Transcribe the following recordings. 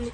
சொல்லி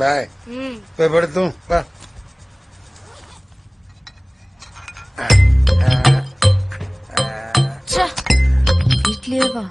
பாய் போய் படுத்தும் வா வீட்லயே வா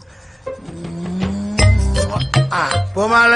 போமால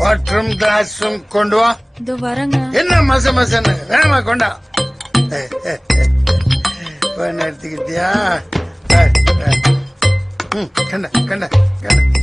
வாட்டரும் கிளாஸும் கொண்டு வா இதோ வரங்க என்ன மச மசன்னு வேணாமா கொண்டா போன எடுத்துக்கிட்டியா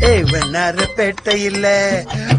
ஏய் இல்ல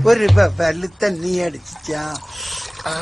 ஒரு பல்லு தண்ணி அடிச்சிச்சா? ஆ.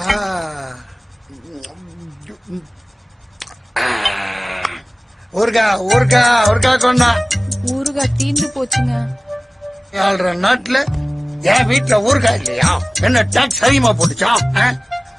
ஊர்கா ஊர்கா ஊர்கா கொண்டா. ஊறுகாய் தீந்து போச்சுங்க. ஆள்ற நாட்டுல என் வீட்டுல ஊறுகாய் இல்லையா? என்ன டாக்ஸ் அதிகமா போட்டுச்சா?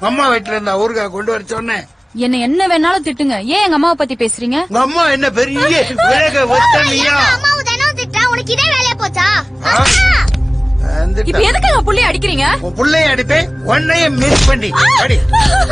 அம்மா வீட்டுல இருந்தா ஊறுகாய் கொண்டு வர சொன்னேன் என்ன என்ன வேணாலும் திட்டுங்க. ஏன் எங்க அம்மாவை பத்தி பேசுறீங்க? உங்க அம்மா என்ன பெரிய வேக ஒத்தனியா? உனக்கு இதே வேலையா போச்சா? இப்ப எதுக்குங்க புள்ளி அடிக்கிறீங்க? உன் புள்ளைய அடிப்பேன் உன்னைய மிஸ் பண்ணி. அடி.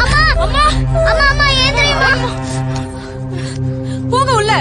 அம்மா அம்மா அம்மா அம்மா ஏன் தெரியுமா? போக உள்ள.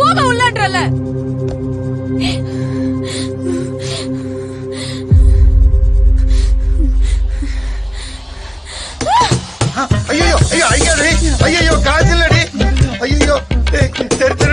போக உள்ளன்றல ஐயோ ஐயோ ஐயாடி ஐயோ காய்ச்சல் அடி ஐயோ தெரு.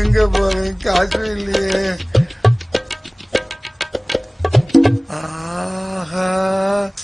எங்க போறேன் காசு இல்லையே. ஆஹா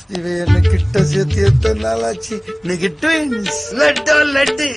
இவ என்ன கிட்ட சேர்த்து எத்தனை நாள் ஆச்சு? இன்னைக்கு ட்வின்ஸ் லட்டோ லட்டு.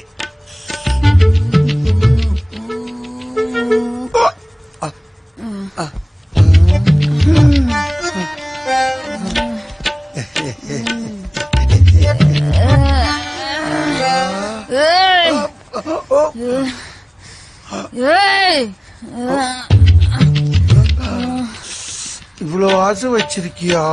இவ்வளவு ஆசை வச்சிருக்கியா?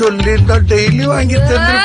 சொல்லிருந்தா டெய்லி வாங்கி தந்து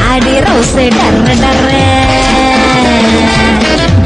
டாடி ரோஸ் டர்ரு டர்ரு.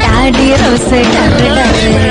டாடி ரோஸ் டர்ரு டர்ரு.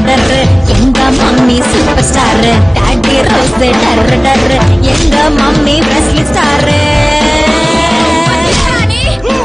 டர் எங்க mummy super star daddy rose டர் டர் எங்க மம்மி பிரஸ்லி ஸ்டார்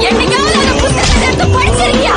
என்னைக்காவது அந்த புத்தகத்தை எடுத்து படிச்சிருக்கியா?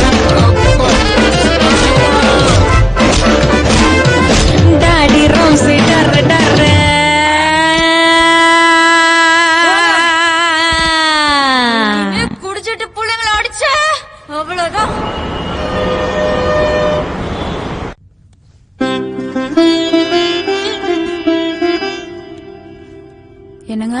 என்னங்க?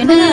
என்னங்க?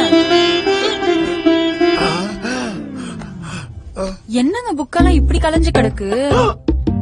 என்னங்க புக்கெல்லாம் இப்படி கலைஞ்சு கிடக்கு?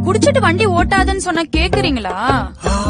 குடிச்சிட்டு வண்டி ஓட்டாதன்னு சொன்னா கேக்குறீங்களா?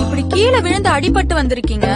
இப்படி கீழே விழுந்து அடிபட்டு வந்திருக்கீங்க.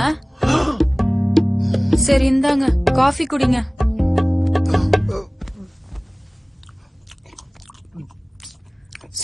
சரி இந்தாங்க காஃபி குடிங்க.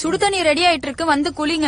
சுடுதண்ணி ரெடி ஆயிட்டு இருக்கு வந்து குளிங்க.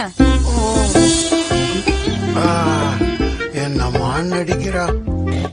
என்ன மான் அடிக்கிறா